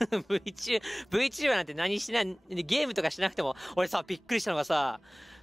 VTuber、なんて何してない、ゲームとかしなくても、俺さ、びっくりしたのがさ、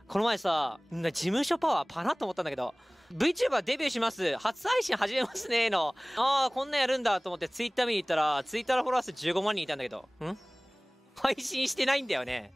この前さ、事務所パワーパラと思ったんだけど、VTuber デビューします初配信始めますねの。ああ、こんなんやるんだと思って Twitter 見に行ったら、Twitter のフォロワー数15万人いたんだけど、ん？配信してないんだよね。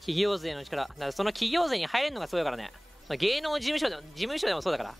企業税の力。だからその企業税に入れるのがすごいからね。芸能事務所でも、事務所でもそうだから。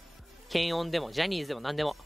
検温でも、ジャニーズでも何でも。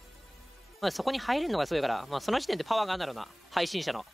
まあ、そこに入れるのがすごいから、まあ、その時点でパワーがあるんだろうな。配信者の。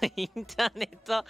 インターネット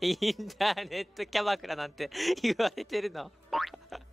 インターネットキャバクラなんて言われてるの？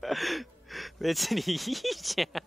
別にいいじゃん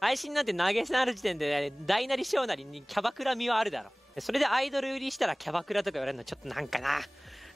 配信なんて投げ銭ある時点で、ね大なり小なりにキャバクラ味はあるだろ。それでアイドル売りしたらキャバクラとか言われるのちょっとなんかな。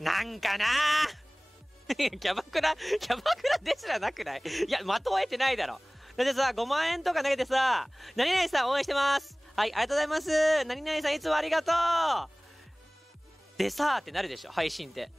なんかなキャバクラ、キャバクラですらなくない？いや、的を得てないだろ。だってさ、5万円とか投げてさ、何々さん応援してますはい、ありがとうございます。何々さんいつもありがとうでさーってなるでしょ、配信って。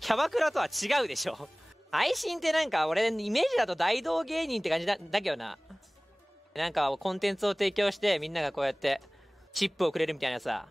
キャバクラとは違うでしょ。配信ってなんか俺、イメージだと大道芸人って感じだだけどな。なんかコンテンツを提供してみんながこうやってチップをくれるみたいなさ。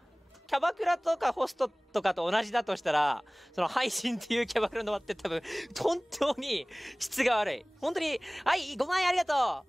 キャバクラとかホストとかと同じだとしたら、その配信っていうキャバクラの場って多分、本当に質が悪い。本当に、はい、5万円ありがとうあ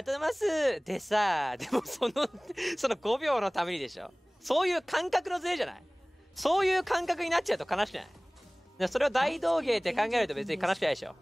りがとうございますでさ、でもその、その5秒のためにでしょ。そういう感覚のズレじゃないそういう感覚になっちゃうと悲しくないそれを大道芸って考えると別に悲しくないでしょ。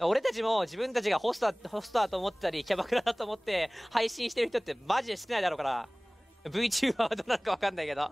俺たちも自分たちがホストだホストだと思ったり、キャバクラだと思って配信してる人ってマジで少ないだろうから、VTuber はどうなるかわかんないけど、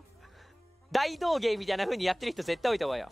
大道芸みたいな風にやってる人絶対多いと思うよ。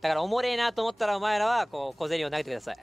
だからおもれえなと思ったらお前らはこう小銭を投げてください。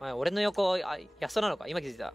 お前俺の横、あ、安田なのか？今気づいた。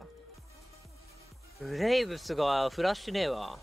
ブレイブスがフラッシュねえわ。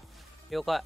了解。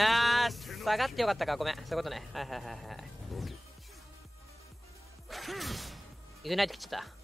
あー、下がってよかったか。ごめん。そういうことね。はいはいはいはい。イグナイト切っちゃった。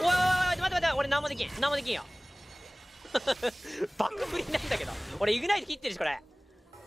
おいおいおい待って待って俺何もできん何もできんよバック振りなんだけど俺イグナイト切ってるしこれ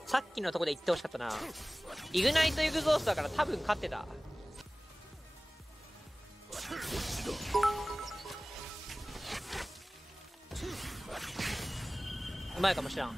さっきのとこで言ってほしかったなイグナイトエグゾースだから多分勝ってたうまいかもしらん。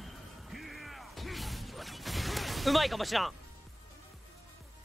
うまいかもしらん。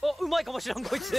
おうまいかもしらんこいつ。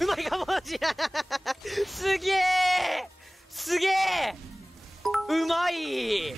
うまいかもしれん。すげえ。すげえ。うまい。ち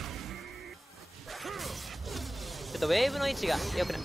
ょっとウェーブの位置がよくない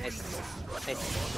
ナイス。ナイス。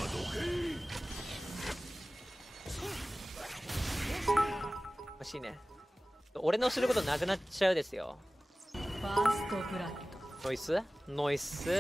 欲しいね。俺のすることなくなっちゃうですよ。ファーストブラッドノイス？ノイス？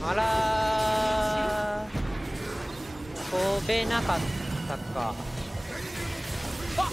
あら飛べなかったか。ナ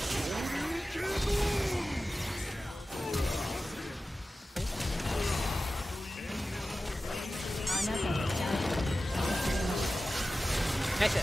イス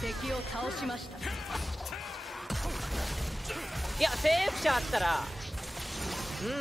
敵を倒しました。いやセーフ者あったら。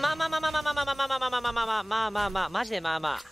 まあまあまあまあまあまあまあまあまあまあまあまあまあまあまあまあまあマジでまあまあ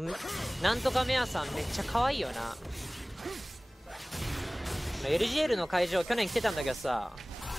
のなんとかメアさんめっちゃ可愛いよな。LGL の会場去年来てたんだけどさ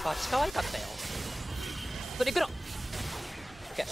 バチ可愛かったよ。それ行くの。OK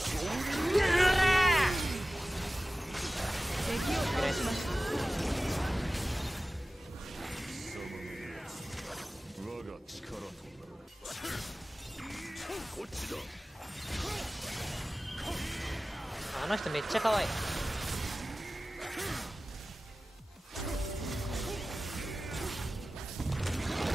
あの人めっちゃ可愛い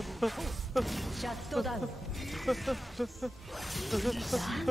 シャットダウンラン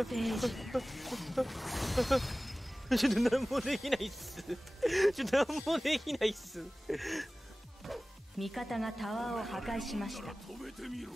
ページちょっと何もできないっす。ちょっと何もできないっす。味方がタワーを破壊しました。止めてみろ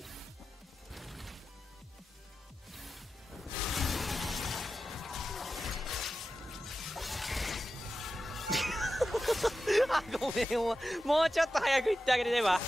あごめん。もうちょっと早く行ってあげれれば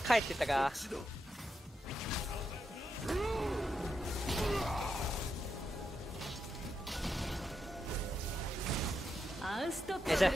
帰ってったか。アンストよいしょ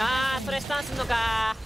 あ。ーそれスタンすんのか。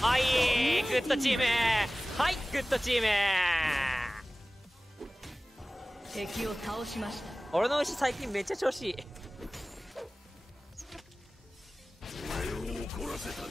はい。グッドチームはいグッドチーム。敵を倒しました。俺の牛最近めっちゃ調子いい。俺を怒らせたな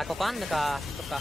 あーここあんのか。そっか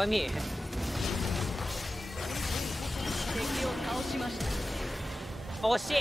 おいみ敵を倒しました惜しい。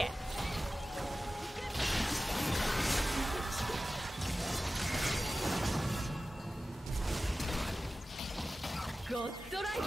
ゴッドライフ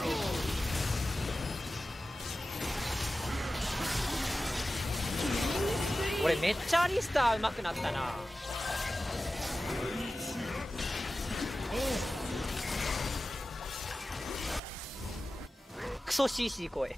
俺めっちゃアリスター上手くなったな。クソ CC 声。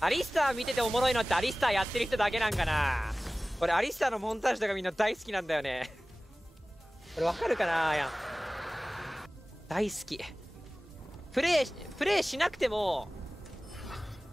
アリスター見てておもろいのってアリスターやってる人だけなんかな。俺アリスターのモンタージュとかみんな大好きなんだよね。これわかるかなやん大好き。プレイプレイしなくても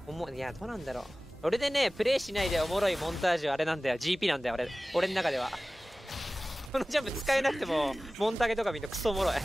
おもいやどうなんだろう。俺でねプレイしないでおもろいモンタージュあれなんだよ。GP なんだよ俺俺の中では。このジャンプ使えなくてもモンタゲとかみんなクソおもろい。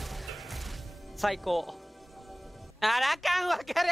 最高。あラカンわかる。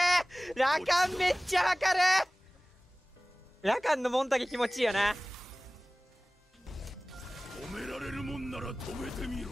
ラカンめっちゃわかる。ラカンのモンタゲ気持ちいいよな。止められるもんなら止めてみろ。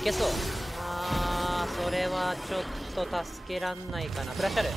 いけそうそれはちょっと助けらんないかな。フラッシュある。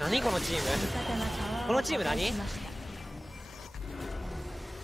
何このチーム？このチーム何？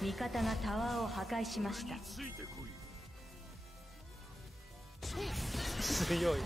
味方がタワーを破壊しました。強い。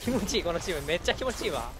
気持ちいいこのチーム。めっちゃ気持ちいいわ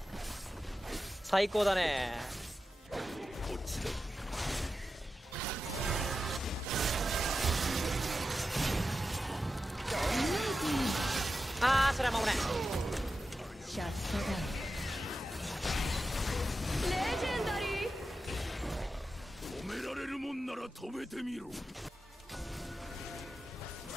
最高だね。あーそれは守れん。シャットダウンレジェンダリー。止められるもんなら止めてみろ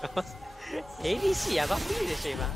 ABC やばすぎるでしょ今。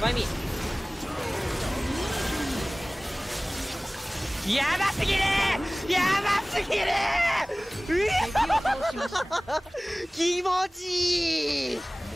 ワイミやばすぎるやばすぎるうわ 気持ちいい！サ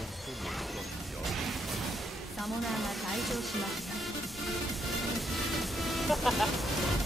モナーが退場しました